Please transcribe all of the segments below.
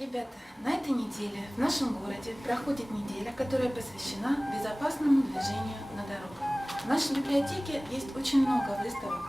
Ребята, на этой неделе в нашем городе проходит неделя, которая посвящена безопасному движению на дорогах. В нашей библиотеке есть очень много выставок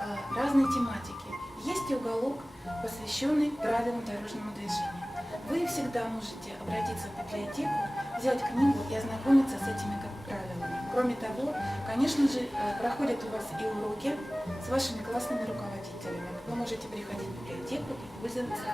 э, разной тематики. Есть и уголок, посвященный правилам дорожного движения. Вы всегда можете обратиться в библиотеку, взять книгу и ознакомиться с этими как правилами. Кроме того, конечно же, э, проходят у вас и уроки с вашими классными руководителями. Вы можете приходить в библиотеку и пользоваться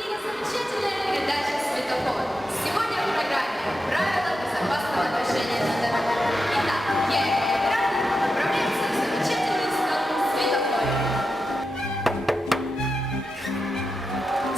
замечательная передача «Светофор». Сегодня в программе «Правила безопасного движения на дороге». Итак, я и мой оператор отправляемся в замечательный страну светофоре.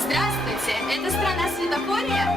Здравствуйте, это страна светофория?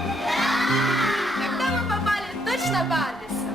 Тогда мы попали точно по адресу.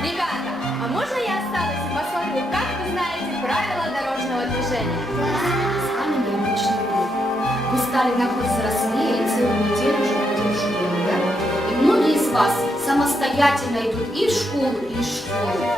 Ребята, а можно я останусь и посмотрю, как вы знаете правила дорожного движения? С вами необычный урок. Мы стали намного взрослее и целую неделю уже ходим в школу, да? И многие из вас самостоятельно идут и в школу, и из школы.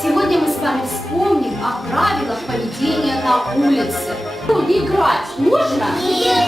Сегодня мы с вами вспомним о правилах поведения на улице. Ну, играть можно? Нет!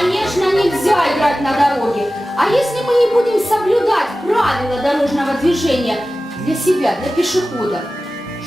Конечно, нельзя играть на дороге. А если мы не будем соблюдать правила дорожного движения для себя, для пешехода,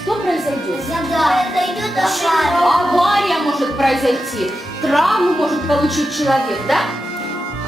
что произойдет? Дойдет авария. Авария может произойти, травму может получить человек, да?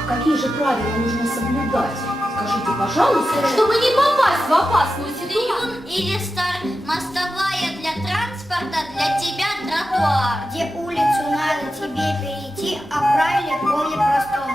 А какие же правила нужно соблюдать? Скажите, пожалуйста, чтобы не попасть в опасную ситуацию. Или стар мостовая для транспорта, для тебя тротуар. Где улицу надо тебе перейти, а правильно помни простом.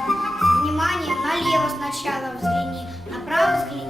Внимание, налево сначала взгляни, направо взгляни,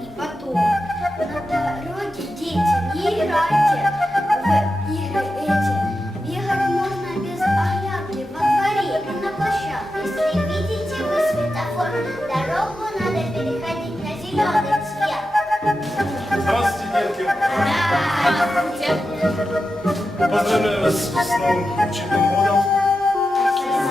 Поздравляю вас с новым учебным годом.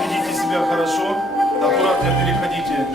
Ведите себя хорошо, аккуратно переходите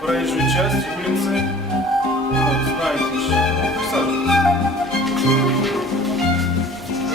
проезжую часть улицы. Вот, знаете, присаживайтесь.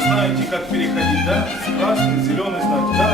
Знаете, как переходить, да? Красный, зеленый знак, да?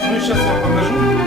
Ну и сейчас я вам покажу.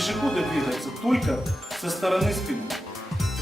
Пешеходы двигаются только со стороны спины.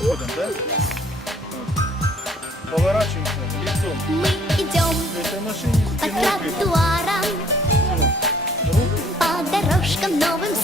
Ходом, да? Вот. Поворачиваемся лицом Мы идем к этой машине, по тротуарам, по дорожкам новым